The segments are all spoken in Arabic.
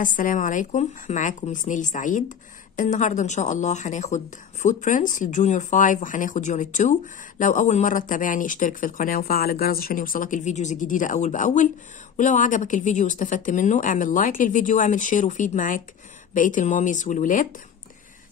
السلام عليكم. معاكم miss نيلي سعيد. النهارده إن شاء الله هناخد Footprints لل junior 5 وهناخد unit 2 لو أول مرة تتابعني اشترك في القناة وفعل الجرس عشان يوصلك ال videos الجديدة أول بأول. ولو عجبك الفيديو واستفدت منه اعمل like للفيديو واعمل share وفيد معاك بقية ال mummies والولاد.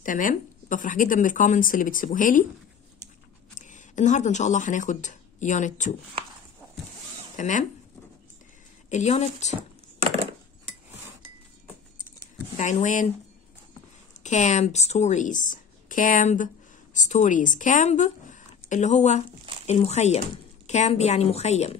تمام؟ بفرح جدا بال comments اللي بتسيبوها لي. النهارده إن شاء الله هناخد unit 2 تمام؟ ال unit بعنوان camp stories camp stories camp اللي هو المخيم. camp يعني مخيم.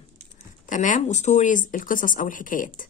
تمام؟ و stories القصص أو الحكايات.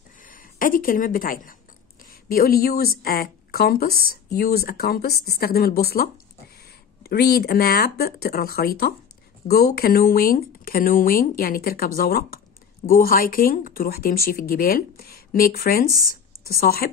أدي الكلمات بتاعتنا. بيقول لي use a compass. Use a compass. تستخدم البوصلة. Read a map. تقرأ الخريطة. Go canoeing. Canoeing يعني تركب زورق. Go hiking. تروح تمشي في الجبال. Make friends. تصاحب.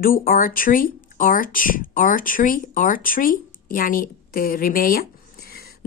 Do archery arch archery archery يعني رماية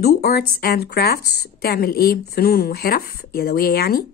do arts and crafts تعمل إيه فنون وحرف يدوية يعني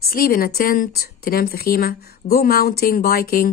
sleep in a tent تنام في خيمة go mountain biking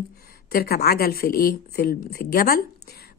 تركب عجل في الايه في في الجبل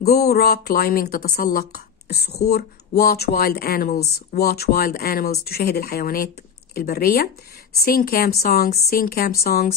go rock climbing تتسلق الصخور watch wild animals watch wild animals تشاهد الحيوانات البرية sing camp songs sing camp songs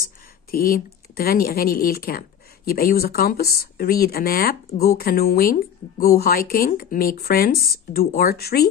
إيه تغني اغاني الايه الكامب يبقى use a compass read a map go canoeing go hiking make friends do archery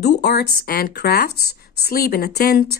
do arts and crafts sleep in a tent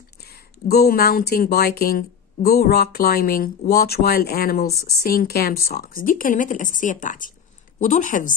go mountain biking go rock climbing watch wild animals sing camp songs دي الكلمات الأساسية بتاعتي ودول حفظ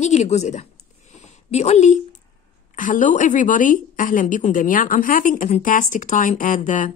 نيجي للجزء ده بيقول لي Hello everybody أهلا بكم جميعا I'm having a fantastic time at the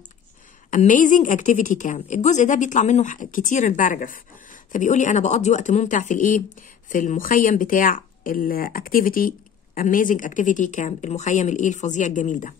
amazing activity camp. الجزء ده بيطلع منه كتير ال paragraph. فبيقول لي أنا بقضي وقت ممتع في الإيه؟ في المخيم بتاع ال activity amazing activity camp المخيم الإيه؟ الفظيع الجميل ده.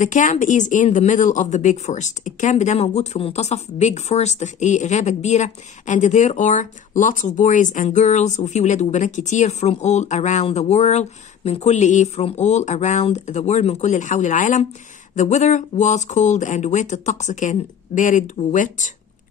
The camp is in the middle of the big forest. ال camp ده موجود في منتصف big forest إيه؟ غابة كبيرة. And there are lots of boys and girls وفي ولاد وبنات كتير from all around the world. من كل إيه؟ from all around the world من كل حول العالم. The weather was cold and wet. الطقس كان بارد وويت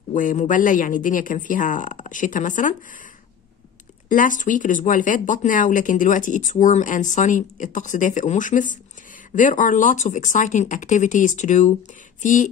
ومبلل يعني الدنيا كان فيها شتاء مثلا. Last week الأسبوع اللي فات but now لكن دلوقتي it's warm and sunny. الطقس دافئ ومشمس. There are lots of exciting activities to do. في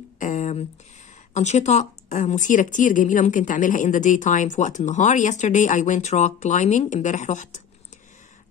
أنشطة مثيرة كتير جميلة ممكن تعملها in the daytime في وقت النهار. Yesterday I went rock climbing. امبارح رحت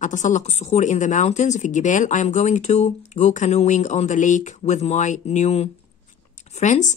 أتسلق الصخور in the mountains في الجبال I am going to go canoeing on the lake with my new friends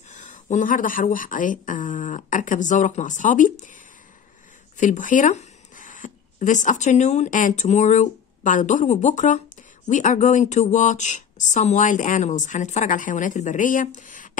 والنهاردة هروح أركب الزورق مع أصحابي في البحيرة this afternoon and tomorrow بعد الظهر وبكرة we are going to watch some wild animals هنتفرج على الحيوانات البرية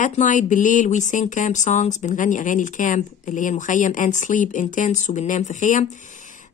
at night بالليل we sing camp songs بنغني أغاني الكامب اللي هي المخيم and sleep in tents وبننام في خيم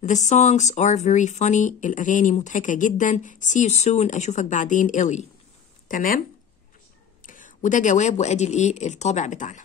The songs are very funny. الأغاني مضحكة جدا. See you soon. أشوفك بعدين. إلي. تمام؟ وده جواب وأدي الإيه؟ الطابع بتاعنا.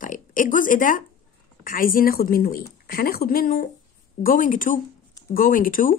طيب الجزء ده عايزين ناخد منه إيه؟ هناخد منه going to going to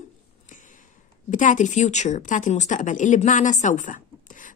بتاعة ال future بتاعة المستقبل اللي بمعنى سوف.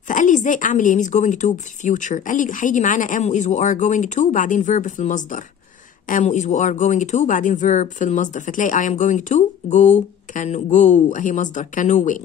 فقال لي إزاي أعمل يا miss going to في ال future؟ قال لي هيجي معانا am و is و are going to بعدين verb في المصدر. Am is و are going to بعدين verb في المصدر. فتلاقي I am going to go canoeing. أهي مصدر. canoeing.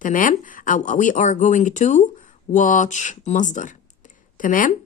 تمام؟ أو we are going to watch مصدر. تمام؟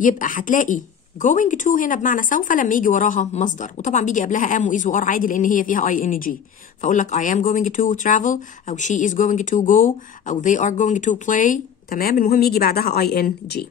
يبقى هتلاقي going to هنا بمعنى سوف لما يجي وراها مصدر. وطبعا بيجي قبلها am is و are عادي لأن هي فيها ing. فأقول لك I am going to travel أو she is going to go أو they are going to play. تمام؟ المهم يجي بعدها ing.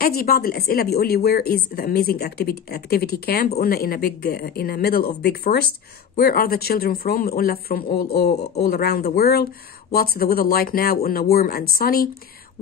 ادي بعض الاسئله بيقول لي where is the amazing activity activity camp قلنا in a big in a middle of big forest where are the children from قلنا from all, all all around the world what's the weather like now قلنا warm and sunny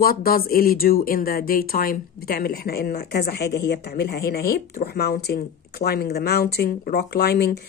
what does Ellie do in the daytime بتعمل احنا ان كذا حاجه هي بتعملها هنا اهي بتروح mountain climbing the mountain rock climbing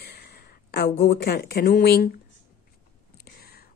او go canoeing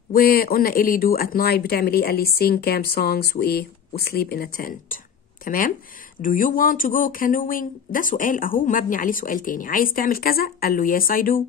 وقلنا Ellie do at night بتعمل ايه قال لي sing camp songs وايه وsleep in a tent تمام؟ Do you want to go canoeing? ده سؤال أهو مبني عليه سؤال تاني. عايز تعمل كذا؟ قال له yes I do.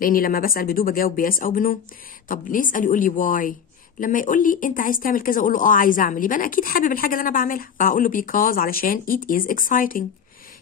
لأني لما بسأل بدو بجاوب بيس أو بنو. طب ليه يسأل؟ يقول لي why. لما يقول لي أنت عايز تعمل كذا أقول له آه عايز أعمل. يبقى أنا أكيد حابب الحاجة اللي أنا بعملها. فهقول له because علشان it is exciting.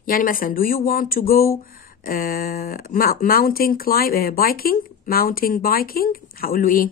يعني مثلا do you want to go uh, mou- mountain climb uh, biking? Mountain biking. هقول له إيه؟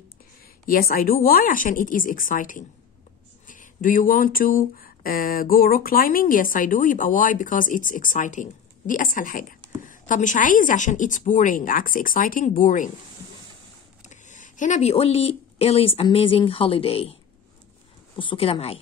Yes I do. Why? عشان it is exciting. Do you want to uh, go rock climbing yes I do يبقى why because it's exciting دي اسهل حاجة طب مش عايز عشان it's boring عكس exciting boring هنا بيقول لي Ellie's amazing holiday بصوا كده معايا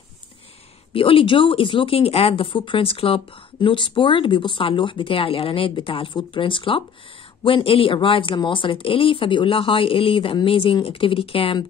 بيقول لي جو is looking at the footprints club notice board بيبص على اللوح بتاع الاعلانات بتاع الفوتبرنتس club when Ellie arrives لما وصلت إلي فبيقول لها hi Ellie the amazing activity camp uh,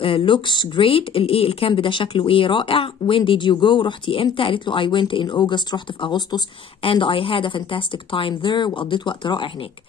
looks great الايه الكامب ده شكله ايه رائع when did you go رحتي امتى قالت له I went in August رحت في اغسطس and I had a fantastic time there وقضيت وقت رائع هناك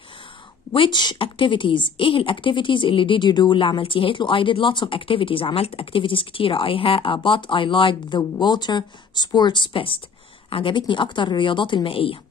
which activities ايه الاكتيفيتيز اللي did you do اللي عملتيها قالت له I did lots of activities عملت activities كتيرة I had but I liked the water sports best عجبتني اكتر الرياضات المائية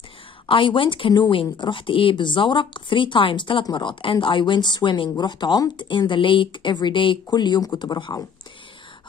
I went canoeing رحت ايه بالزورق three times ثلاث مرات and I went swimming ورحت عمت in the lake every day كل يوم كنت بروح اعوم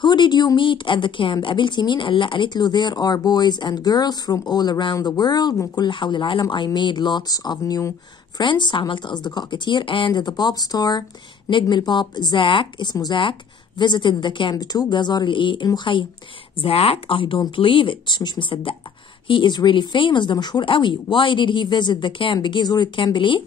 Who did you meet at the camp قابلتي مين قال لا قالت له there are boys and girls from all around the world من كل حول العالم I made lots of new friends عملت أصدقاء كتير and the pop star نجم البوب زاك اسمه زاك visited the camp too جه زار الايه المخيم زاك I don't believe it مش مصدقة he is really famous ده مشهور قوي why did he visit the camp جه يزور الكامب ليه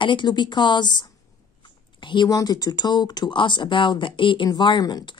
قالت له because he wanted to talk to us about the environment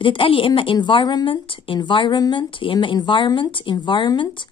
بتتقال يا اما environment environment يا اما environment environment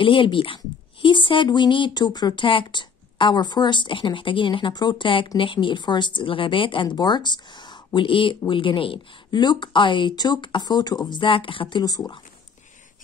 اللي هي البيئة he said we need to protect our forest احنا محتاجين ان احنا protect نحمي الفورست الغابات and parks والايه والجناين look I took a photo of Zach اخدت له صورة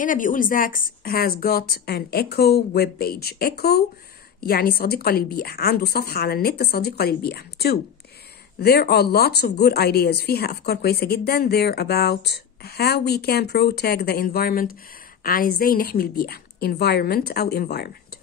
هنا بيقول زاكس has got an echo web page echo يعني صديقة للبيئة عنده صفحة على النت صديقة للبيئة two There are lots of good ideas فيها أفكار كويسة جدا They're about how we can protect the environment عن إزاي نحمي البيئة environment أو environment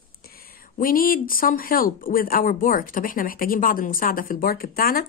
We need some help with our work طب إحنا محتاجين بعض المساعدة في البارك بتاعنا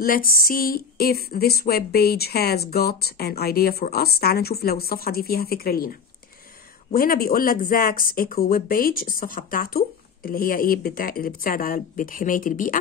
Let's see if this web page has got an idea for us تعال نشوف لو الصفحة دي فيها فكرة لينا وهنا بيقول لك Zach's eco web page الصفحة بتاعته اللي هي إيه بتاع اللي بتساعد على حماية البيئة.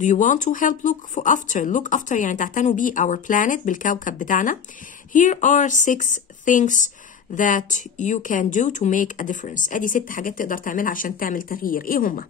Do you want to help look for after look after يعني تعتنوا بيه our planet بالكوكب بتاعنا. Here are six things that you can do to make a difference. أدي ست حاجات تقدر تعملها عشان تعمل تغيير. إيه هما؟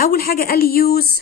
أول حاجة قال لي use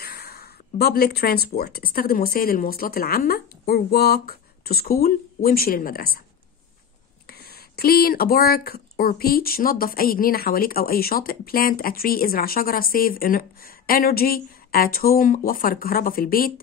public transport. استخدم وسائل المواصلات العامة or walk to school وامشي للمدرسة. Clean a park or beach نظف أي جنينة حواليك أو أي شاطئ. Plant a tree إزرع شجرة. Save energy at home. وفر الكهرباء في البيت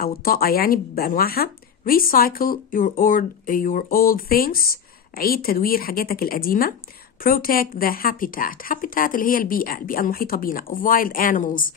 أو الطاقة يعني بأنواعها. Recycle your old, your old things. عيد تدوير حاجاتك القديمة. Protect the habitat. Habitat اللي هي البيئة البيئة المحيطة بينا. Of wild animals.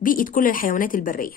بيئة كل الحيوانات البرية.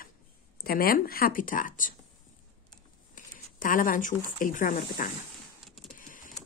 تمام؟ Habitat. تعال بقى نشوف ال grammar بتاعنا.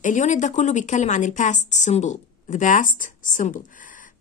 ال unit ده كله بيتكلم عن ال past simple. the past simple.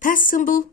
past simple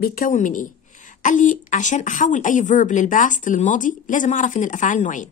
بيتكون من إيه؟ قال لي عشان أحول أي verb لل past للماضي لازم أعرف إن الأفعال نوعين.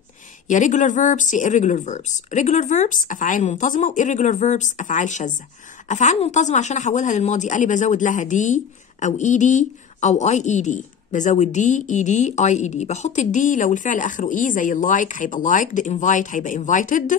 يا regular verbs يا irregular verbs. regular verbs أفعال منتظمة و irregular verbs أفعال شاذة. أفعال منتظمة عشان أحولها للماضي. قال لي بزود لها d أو ed أو ied بزود d ed ied بحط ال d لو الفعل آخره e زي like like هيبقى liked invite هيبقى invited.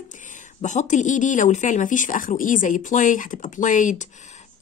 بحط ال ed لو الفعل ما فيش في آخره e زي play هتبقى played.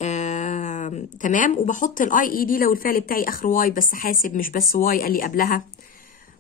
آه، تمام. وبحط ال ied لو الفعل بتاعي آخره y بس حاسب مش بس y قال لي قبلها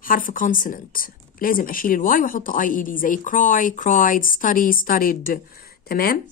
حرف consonant. لازم أشيل ال y وأحط ied زي cry cried study studied. تمام؟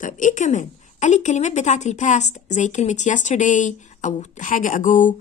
طيب إيه كمان؟ قال لي الكلمات بتاعت ال past زي كلمة yesterday أو حاجة ago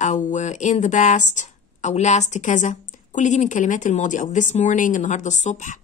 أو in the past أو last كذا. كل دي من كلمات الماضي أو this morning النهاردة الصبح.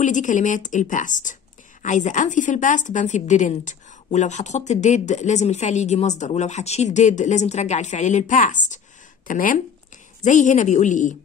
كل دي كلمات ال past عايزة أنفي في ال past بنفي ب didn't ولو هتحط ال did لازم الفعل يجي مصدر. ولو هتشيل did لازم ترجع الفعل لل past تمام؟ زي هنا بيقول لي إيه؟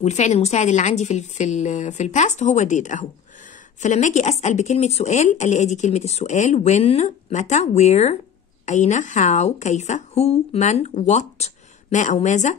والفعل المساعد اللي عندي في ال في ال في ال past هو did أهو. فلما أجي أسأل بكلمة سؤال قال لي أدي كلمة السؤال. when متى where أين how كيف who من what ما أو ماذا.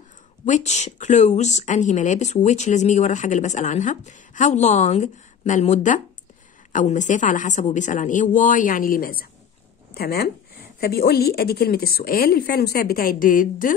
Which clothes أنهي ملابس which لازم يجي ورا الحاجة اللي بسأل عنها. How long ما المدة؟ أو المسافة على حسب هو بيسأل عن إيه. Why يعني لماذا؟ تمام؟ فبيقول لي أدي كلمة السؤال. الفعل المساعد بتاعي did.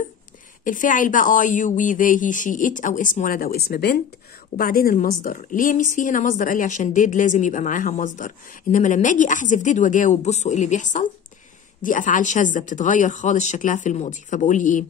الفاعل بقى you we they he she it أو اسم ولد أو اسم بنت. وبعدين المصدر. ليه يا ميس في هنا مصدر؟ قال لي عشان did لازم يبقى معاها مصدر. إنما لما أجي أحذف did وأجاوب بصوا إيه اللي بيحصل؟ دي أفعال شاذة بتتغير خالص شكلها في الماضي. فبقول لي إيه؟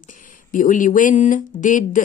بيقول لي when did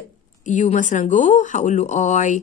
you مثلا go? هقول له I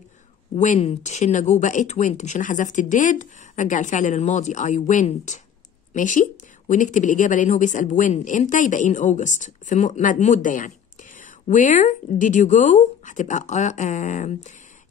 went. شلنا جو بقت went مش أنا حذفت did. رجع الفعل للماضي I went. ماشي؟ ونكتب الإجابة لأن هو بيسأل بوين إمتى؟ يبقى in August في مدة يعني. Where did you go? هتبقى uh, uh,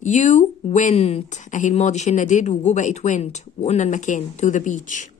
you went. أهي الماضي شلنا did وجو بقت went وقلنا المكان to the beach.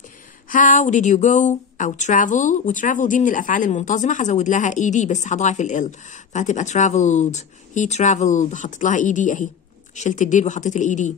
How did you go? أو travel? و travel دي من الأفعال المنتظمة هزود لها ed بس هضاعف ال فهتبقى traveled. He traveled. حطيت لها ed أهي. شلت ال did وحطيت ال ed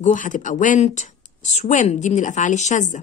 go هتبقى went. Swim دي من الأفعال الشاذة.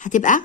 هتبقى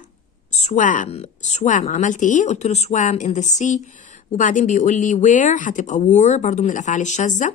swam. Swam. عملت إيه؟ قلت له swam in the sea. وبعدين بيقول لي wear هتبقى wore برضو من الأفعال الشاذة.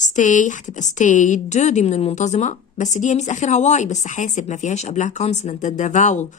Stay. هتبقى stayed. دي من المنتظمة. بس دي ميس اخرها y بس حاسب ما فيهاش قبلها consonant ده vowel.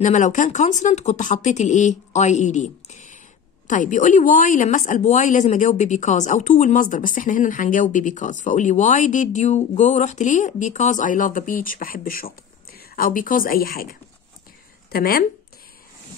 إنما لو كان consonant كنت حطيت الايه ied طيب بيقول لي why لما أسأل ب why لازم أجاوب ب because أو to المصدر بس إحنا هنا هنجاوب ب because فاقول لي why did you go رحت ليه؟ because I love the beach بحب الشاطئ. أو because أي حاجة. تمام؟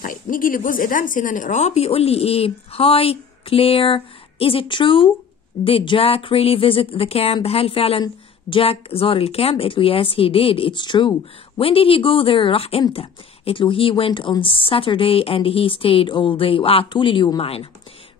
طيب نيجي للجزء ده نسينا نقراه. بيقول لي إيه؟ Hi Claire is it true? Did Jack really visit the camp هل فعلا جاك زار ال camp قالت له yes he did it's true when did he go there راح إمتى قالت له he went on Saturday and he stayed all day وقعد طول اليوم معانا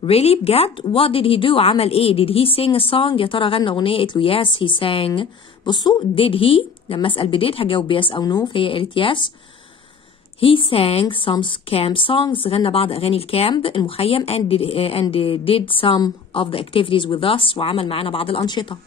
really بجد what did he do عمل إيه did he sing a song يا ترى غنى اغنيه قالت له yes he sang بصوا did he لما اسال بديد هجاوب yes أو no فهي قالت yes He sang some camp songs غنى بعض أغاني الكامب المخيم and did, uh, and did some of the activities with us وعمل معانا بعض الأنشطة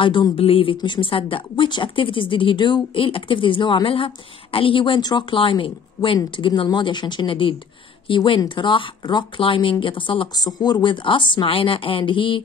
I don't believe it مش مصدق which activities did he do ايه الاكتيفيتيز اللي هو عملها قال لي he went rock climbing went جبنا الماضي عشان شلنا did he went راح rock climbing يتسلق الصخور with us معانا and he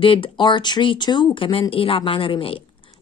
did archery too وكمان ايه لعب معانا رماية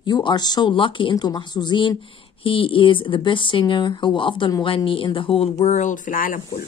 you are so lucky انتوا محظوظين he is the best singer هو أفضل مغني in the whole world في العالم كله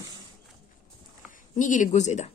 نيجي للجزء ده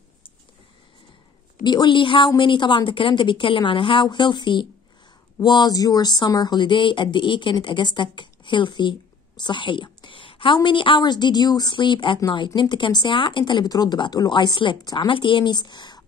بيقول لي how many طبعا ده الكلام ده بيتكلم عن how healthy was your summer holiday قد إيه كانت أجازتك healthy صحية. How many hours did you sleep at night? نمت كام ساعة؟ أنت اللي بترد بقى تقول له I slept. عملت إيه يا ميس؟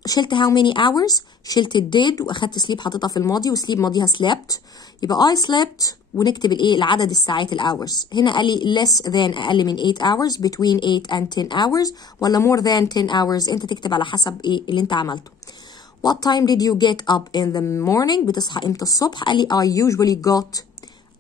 شلت how many hours شلت did وأخدت sleep حطيتها في الماضي و sleep ماضيها slept. يبقى I slept ونكتب الإيه؟ العدد الساعات ال hours هنا قال لي less than أقل من 8 hours between 8 and 10 hours ولا more than 10 hours أنت تكتب على حسب إيه اللي أنت عملته. What time did you get up in the morning بتصحى امتى الصبح قال لي I usually got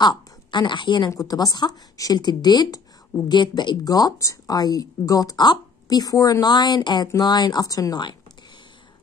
up انا احيانا كنت بصحى شلت did و get بقت got I got up before 9 at 9 after 9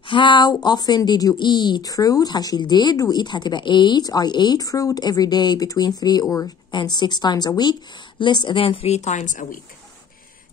How often did you eat fruit هشيل did و eat هتبقى ate I ate fruit every day between 3 or and 6 times a week less than 3 times a week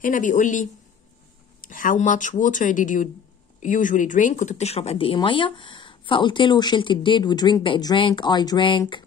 هنا بيقول لي how much water did you usually drink كنت بتشرب قد ايه ميه فقلت له شلت did و drink بقت drank I drank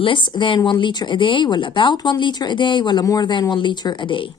less than 1 liter a day ولا about 1 liter a day ولا more than 1 liter a day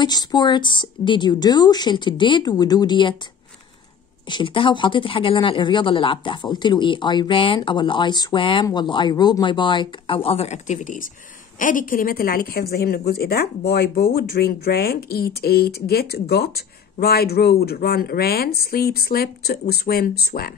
which sports did you do شلت did و do ديت شلتها وحطيت الحاجه اللي انا الرياضه اللي لعبتها فقلت له ايه I ran او ولا I swam ولا I rode my bike او other activities ادي الكلمات اللي عليك حفظها من الجزء ده buy bought drink drank eat ate get got Ride rode run ran sleep slept swim swam.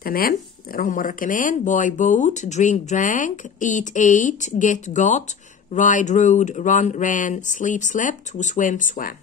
تمام؟ نقراهم مرة كمان. Buy bought drink drank eat ate get got. Ride rode run ran sleep slept swim swam.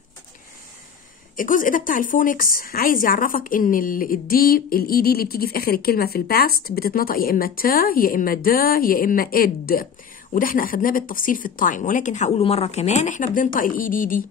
الجزء ده بتاع ال phonics عايز يعرفك إن ال d ال ed اللي بتيجي في آخر الكلمة في ال past بتتنطق يا إما ت يا إما د يا إما اد وده إحنا أخدناه بالتفصيل في ال time ولكن هقوله مرة كمان. إحنا بننطق ال ed دي.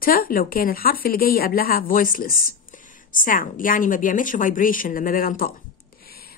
ت لو كان الحرف اللي جاي قبلها voiceless. Sound يعني ما بيعملش vibration لما باجي انطقه.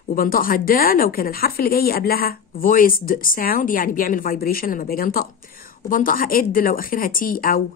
وبنطقها د لو كان الحرف اللي جاي قبلها voiced sound يعني بيعمل vibration لما باجي انطقه. وبنطقها اد لو أخرها t أو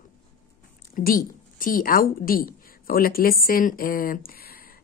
d t أو d فأقول لك listen uh,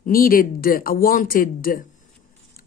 needed أو wanted.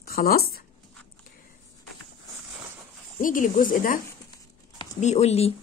خلاص؟ نيجي للجزء ده بيقول لي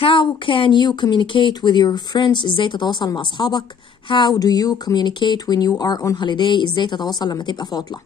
How can you communicate with your friends ازاي تتواصل مع اصحابك How do you communicate when you are on holiday ازاي تتواصل لما تبقى في عطلة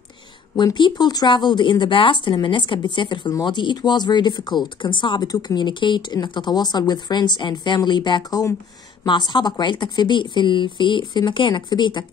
When people traveled in the past لما الناس كانت بتسافر في الماضي it was very difficult كان صعب to communicate انك تتواصل with friends and family back home مع اصحابك وعيلتك في بي في ال- في في مكانك في بيتك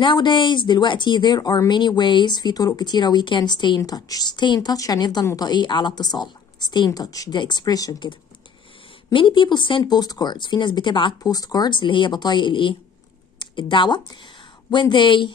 Nowadays دلوقتي there are many ways في طرق كتيرة we can stay in touch stay in touch يعني يفضل مطاقي على اتصال stay in touch ده expression كده Many people send postcards في ناس بتبعت postcards اللي هي بطايق الايه الدعوة when they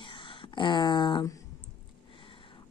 uh,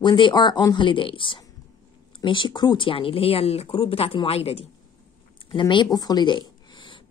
when they are on holidays ماشي كروت يعني اللي هي الكروت بتاعت المعايدة دي لما يبقوا في holiday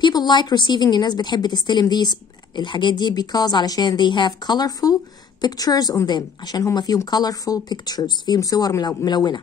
people like receiving الناس بتحب تستلم these الحاجات دي because علشان they have colorful pictures on them عشان هما فيهم colorful pictures فيهم صور ملو- ملونة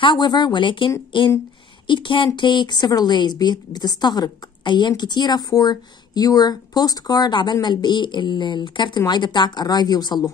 however ولكن in it can take several days. بي- بتستغرق أيام كتيرة for your postcard عبال ما البقي ال- الكارت المعايدة بتاعك arrive يوصل لهم.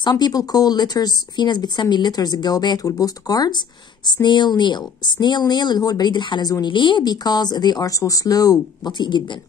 Some people call letters في ناس بتسمي ال letters الجوابات وال postcards snail nail. Snail nail اللي هو البريد الحلزوني. ليه؟ because they are so slow. بطيء جدا.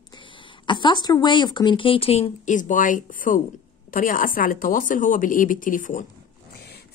A faster way of communicating is by phone. طريقة أسرع للتواصل هو بالإيه؟ بالتليفون.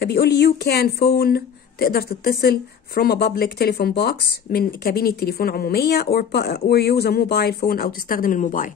فبيقول لي you can phone تقدر تتصل from a public telephone box من كابينة تليفون عمومية or, or use a mobile phone أو تستخدم الموبايل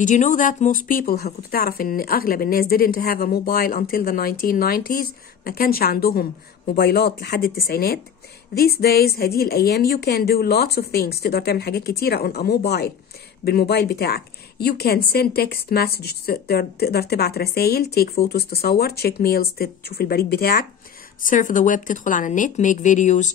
Did you know that most people كنت تعرف إن أغلب الناس didn't have a mobile until the 1990s ما كانش عندهم موبايلات لحد التسعينات These days هذه الأيام you can do lots of things تقدر تعمل حاجات كتيرة on a mobile بالموبايل بتاعك You can send text message تقدر تبعت رسائل take photos تصور check mails تشوف البريد بتاعك surf the web تدخل على النت make videos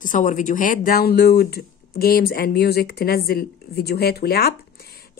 تصور فيديوهات download games and music تنزل فيديوهات ولعب.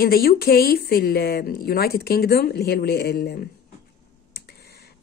In the UK في ال United Kingdom اللي هي الولا... ال-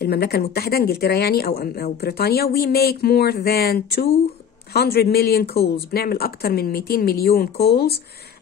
المملكة المتحدة إنجلترا يعني أو أو بريطانيا we make more than 200 million calls. بنعمل أكتر من 200 مليون calls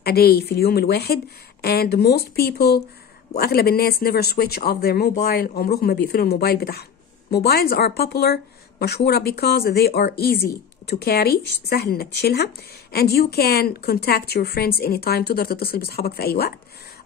a day في اليوم الواحد. And most people وأغلب الناس never switch off their mobile عمرهم ما بيقفلوا الموبايل بتاعهم. Mobiles are popular مشهورة because they are easy to carry سهل انك تشيلها and you can contact your friends anytime تقدر تتصل باصحابك في اي وقت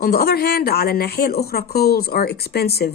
on the other hand على الناحية الأخرى calls are expensive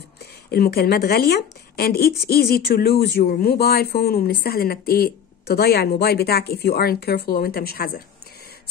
المكالمات غالية and it's easy to lose your mobile phone ومن السهل انك إيه تضيع الموبايل بتاعك if you aren't careful لو انت مش حذر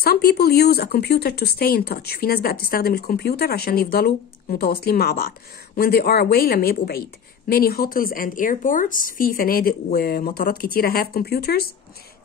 Some people use a computer to stay in touch. في ناس بقى بتستخدم الكمبيوتر عشان يفضلوا متواصلين مع بعض. When they are away لما يبقوا بعيد. Many hotels and airports في فنادق ومطارات كتيرة have computers.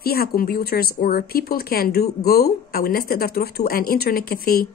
فيها computers or people can do go أو الناس تقدر تروح to an internet cafe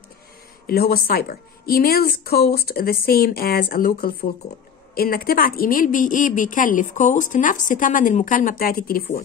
اللي هو السايبر. Emails cost the same as a local phone call. إنك تبعت إيميل بي إيه بيكلف cost نفس تمن المكالمة بتاعت التليفون.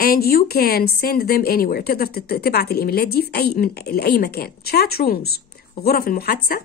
and you can send them anywhere تقدر تت- تبعت الايميلات دي في اي من لاي مكان chat rooms غرف المحادثه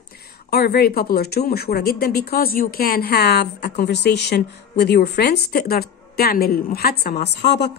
Are very popular too مشهورة جدا because you can have a conversation with your friends تقدر تعمل محادثة مع أصحابك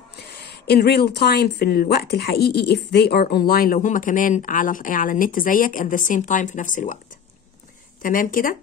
in real time في الوقت الحقيقي if they are online لو هم كمان على على النت زيك at the same time في نفس الوقت. تمام كده؟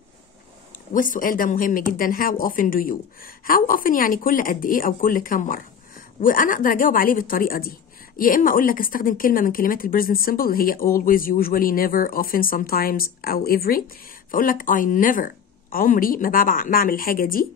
والسؤال ده مهم جدا how often do you? how often يعني كل قد إيه أو كل كام مرة? وأنا أقدر أجاوب عليه بالطريقة دي. يا إما أقول لك استخدم كلمة من كلمات ال present simple اللي هي always usually never often sometimes أو every. فأقول لك I never عمري ما بعمل الحاجة دي.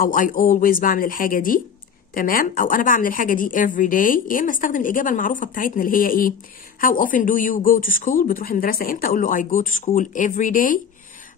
أو I always بعمل الحاجة دي. تمام؟ أو أنا بعمل الحاجة دي every day. يا إما استخدم الإجابة المعروفة بتاعتنا اللي هي إيه؟ How often do you go to school بتروح المدرسة إمتى؟ أقول له I go to school every day.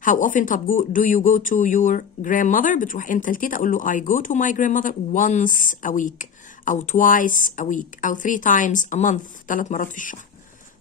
How often طب go, do you go to your grandmother بتروح إمتى لتيتا؟ أقول له I go to my grandmother once a week. أو twice a week أو three times a month ثلاث مرات في الشهر.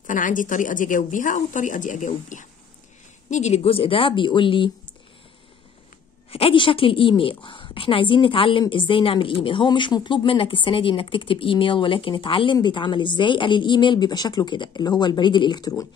فأنا عندي الطريقة دي أجاوب بيها أو الطريقة دي أجاوب بيها. نيجي للجزء ده بيقول لي آدي شكل الإيميل. إحنا عايزين نتعلم إزاي نعمل إيميل. هو مش مطلوب منك السنة دي إنك تكتب إيميل ولكن اتعلم بيتعمل إزاي. قال الإيميل بيبقى شكله كده اللي هو البريد الإلكتروني.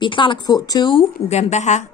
بيطلع لك فوق to وجنبها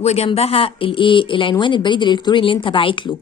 وجنبها الايه العنوان البريد الإلكتروني اللي أنت باعت له.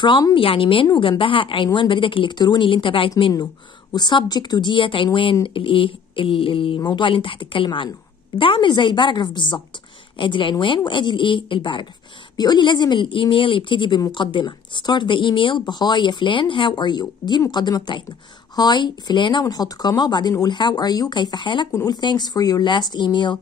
From يعني من وجنبها عنوان بريدك الإلكتروني اللي انت باعت منه. وال subject وديت عنوان الايه؟ ال- الموضوع اللي انت هتتكلم عنه. ده عامل زي ال paragraph بالظبط. ادي العنوان وادي الايه؟ ال paragraph. بيقول لي لازم الإيميل يبتدي بمقدمة. Start the email ب Hi يا فلان how are you دي المقدمة بتاعتنا. Hi فلانة ونحط comma وبعدين نقول how are you كيف حالك؟ ونقول thanks for your last email.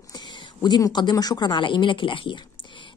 ودي المقدمة شكرا على إيميلك الأخير.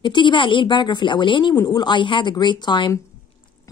نبتدي بقى الايه؟ ال paragraph الأولاني ونقول I had a great time.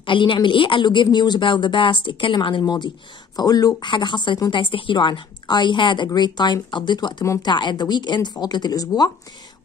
قال لي نعمل إيه؟ قال له give news about the past اتكلم عن الماضي. فأقول له حاجة حصلت وأنت عايز تحكي له عنها. I had a great time قضيت وقت ممتع at the weekend في عطلة الأسبوع.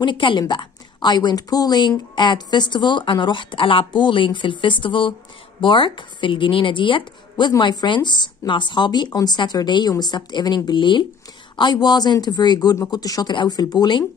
ونتكلم بقى. I went bowling at Festival. أنا رحت ألعب bowling في ال Festival Park في الجنينة ديت with my friends مع أصحابي on Saturday يوم السبت evening بالليل. I wasn't very good ما كنتش شاطر قوي في ال bowling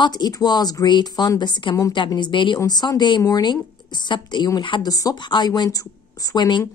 but it was great fun بس كان ممتع بالنسبة لي on Sunday morning السبت يوم الحد الصبح. I went swimming.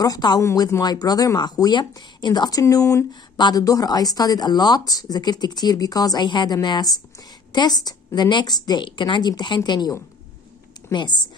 رحت أعوم with my brother مع أخويا. In the afternoon بعد الظهر I studied a lot. ذاكرت كتير because I had a math test the next day. كان عندي امتحان تاني يوم. Math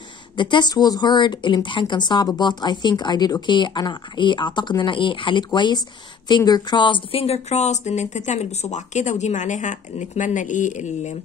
the test was hard الامتحان كان صعب but I think I did okay. أنا إيه أعتقد إن أنا إيه حليت كويس. Finger crossed. Finger crossed إن أنت تعمل بصبعك كده ودي معناها نتمنى الإيه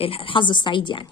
الحظ السعيد يعني.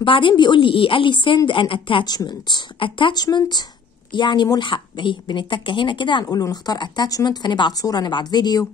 بعدين بيقول لي إيه؟ قال لي send an attachment. Attachment يعني ملحق. اهي بنتك هنا كده هنقول له نختار attachment فنبعت صورة نبعت فيديو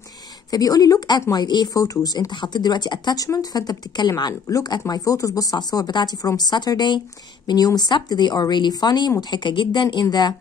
فبيقول لي look at my إيه photos. أنت حطيت دلوقتي attachment فأنت بتتكلم عنه. look at my photos. بص على الصور بتاعتي from Saturday. من يوم السبت. They are really funny مضحكة جدا. In the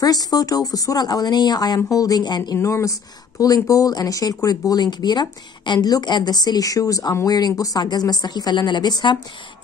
first photo في الصورة الأولانية I am holding an enormous bowling ball انا شايل كره بولينج كبيره and look at the silly shoes I'm wearing بص على الجزمه السخيفه اللي انا لابسها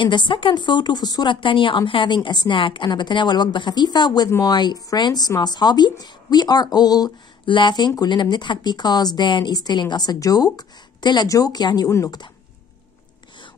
in the second photo في الصوره الثانيه I'm having a snack انا بتناول وجبه خفيفه with my friends مع اصحابي we are all laughing كلنا بنضحك because Dan is telling us a joke tell a joke يعني يقول نكته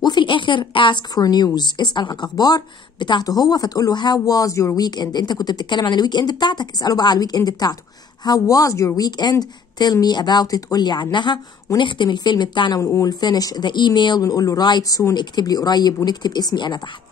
وفي الآخر ask for news. اسال عن أخبار بتاعته هو فتقول له how was your weekend انت كنت بتتكلم عن ال weekend بتاعتك اسأله بقى على ال weekend بتاعته. how was your weekend tell me about it قول لي عنها. ونختم الفيلم بتاعنا ونقول finish the email ونقول له write soon اكتب لي قريب ونكتب اسمي أنا تحت.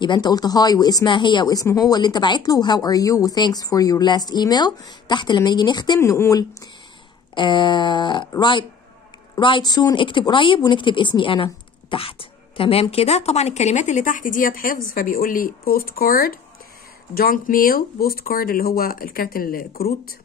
يبقى انت قلت hi واسمها هي واسمه هو اللي انت باعت له how are you thanks for your last email. تحت لما يجي نختم نقول uh, write write soon اكتب قريب ونكتب اسمي أنا. تحت. تمام كده؟ طبعا الكلمات اللي تحت ديت حفظ فبيقول لي postcard junk mail postcard اللي هو الكارت الكروت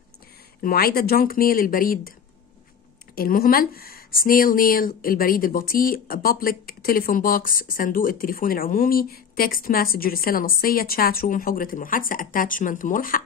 المعايدة junk mail البريد المهمل snail mail البريد البطيء public telephone box صندوق التليفون العمومي text message رسالة نصية chat room حجرة المحادثة attachment ملحق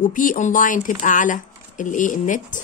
و be online تبقى على الايه النت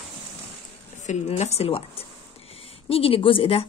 في نفس الوقت. نيجي للجزء ده.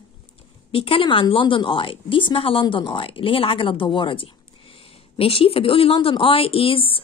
بيتكلم عن London Eye دي اسمها London Eye اللي هي العجلة الدواره دي. ماشي؟ فبيقول لي London Eye is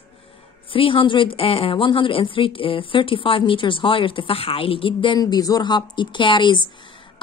300 uh, 135 meters high ارتفاعها عالي جدا بيزورها. It carries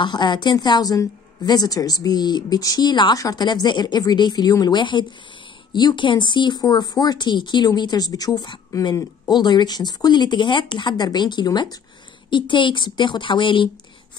uh, uh, 10,000 visitors. بي, بتشيل 10,000 زائر every day في اليوم الواحد. You can see for 40 kilometers. بتشوف من all directions. في كل الاتجاهات لحد 40 كيلومتر. It takes بتاخد حوالي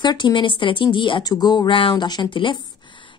30 minutes 30 دقيقة to go round عشان تلف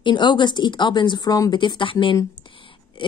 in August it opens from بتفتح من um,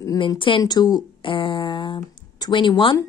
من 10 to uh, 21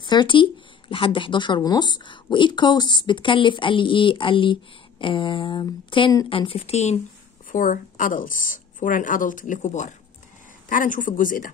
30 لحد 11 ونص و it costs بتكلف قال لي ايه قال لي uh, 10 and 15 for adults for an adult لكبار تعال نشوف الجزء ده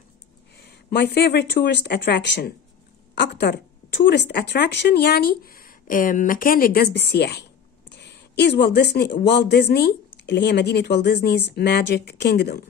my favorite tourist attraction اكتر tourist attraction يعني مكان للجذب السياحي is Walt Disney, Walt Disney اللي هي مدينة Walt Disney's Magic Kingdom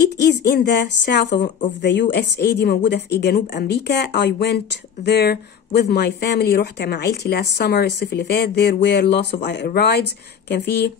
It is in the south of, of the USA دي موجودة في جنوب أمريكا I went there with my family رحت مع عيلتي last summer الصيف اللي فات there were lots of rides كان في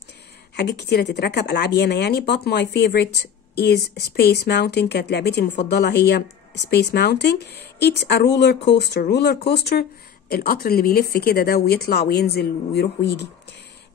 حاجات كتيرة تتركب ألعاب ياما يعني but my favorite is Space Mountain كانت لعبتي المفضلة هي Space Mountain It's a roller coaster roller coaster القطر اللي بيلف كده ده ويطلع وينزل ويروح ويجي.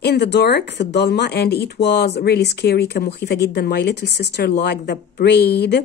In the dark في الضلمة and it was really scary. كان مخيفة جدا. My little sister liked the braid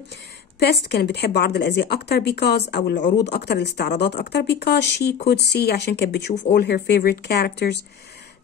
best كانت بتحب عرض الأزياء أكتر because أو العروض أكتر الاستعراضات أكتر because she could see عشان كانت بتشوف all her favorite characters.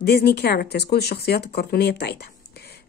Disney characters كل الشخصيات الكرتونية بتاعتها.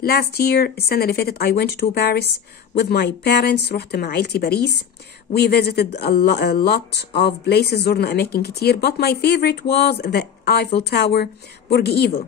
last year السنة اللي فاتت I went to Paris with my parents رحت مع عيلتي باريس we visited a, lo a lot of places زرنا أماكن كتير but my favorite was the Eiffel Tower برج إيفل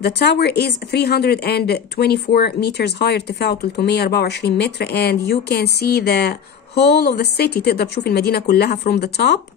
The tower is 324 meters high ارتفاعه 324 متر and you can see the whole of the city تقدر تشوف المدينة كلها from the top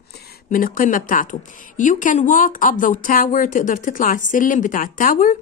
من القمة بتاعته. You can walk up the tower. تقدر تطلع السلم بتاع ال tower.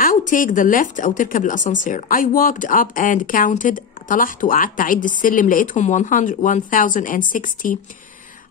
أو take the left أو تركب الأسانسير. I walked up and counted. طلعت وقعدت أعد السلم. لقيتهم 100 1060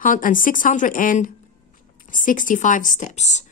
and 665 steps.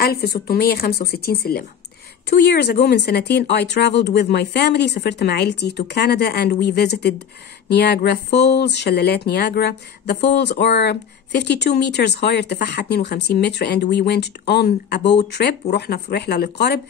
1665 سلمة. Two years ago من سنتين I traveled with my family سافرت مع عيلتي to Canada and we visited Niagara Falls شلالات نياجرا The falls are 52 meters high ارتفاعها 52 متر and we went on a boat trip ورحنا في رحلة للقارب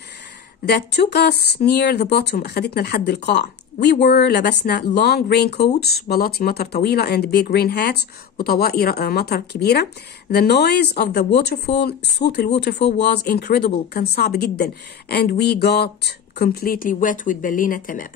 that took us near the bottom أخدتنا لحد القاع We were لبسنا long raincoats بلاطي مطر طويلة and big rain hats وطواقي مطر كبيرة. The noise of the waterfall صوت ال waterfall was incredible كان صعب جدا and we got completely wet واتبلينا تماما.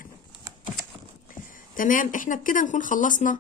تمام إحنا بكده نكون خلصنا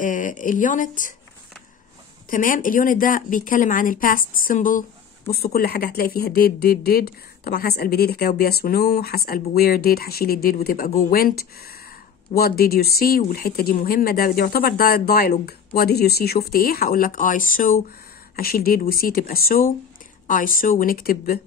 آه ال unit تمام ال unit ده بيتكلم عن ال past simple بصوا كل حاجة هتلاقي فيها did did did. طبعا هسأل ب did هجاوب yes و no هسأل ب where did هشيل ال did وتبقى جو went. What did you see والحتة دي مهمة. ده, يعتبر ده dialogue what did you see شفت إيه؟ هقول لك I saw. هشيل did و see تبقى saw. I saw ونكتب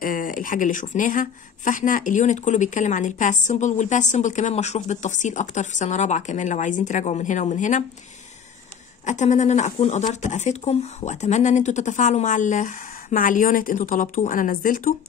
آه الحاجة اللي شفناها. فإحنا ال unit كله بيتكلم عن ال past simple وال past simple كمان مشروح بالتفصيل أكتر في سنة رابعة كمان لو عايزين تراجعوا من هنا ومن هنا. أتمنى إن أنا أكون قدرت أفيدكم وأتمنى إن أنتوا تتفاعلوا مع مع ال unit أنتوا طلبتوه أنا نزلته.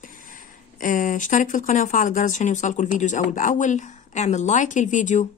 آه اشترك في القناة وفعل الجرس عشان يوصلكوا ال videos أول بأول. اعمل like للفيديو.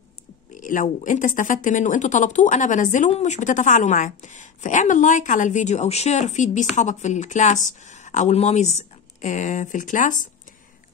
لو انت استفدت منه أنتوا طلبتوه أنا بنزله مش بتتفاعلوا معاه. فاعمل like على الفيديو أو share فيد بيه اصحابك في ال class أو ال mummies آه في ال class.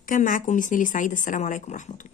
كان معاكم Miss نيلي سعيد. السلام عليكم ورحمة الله.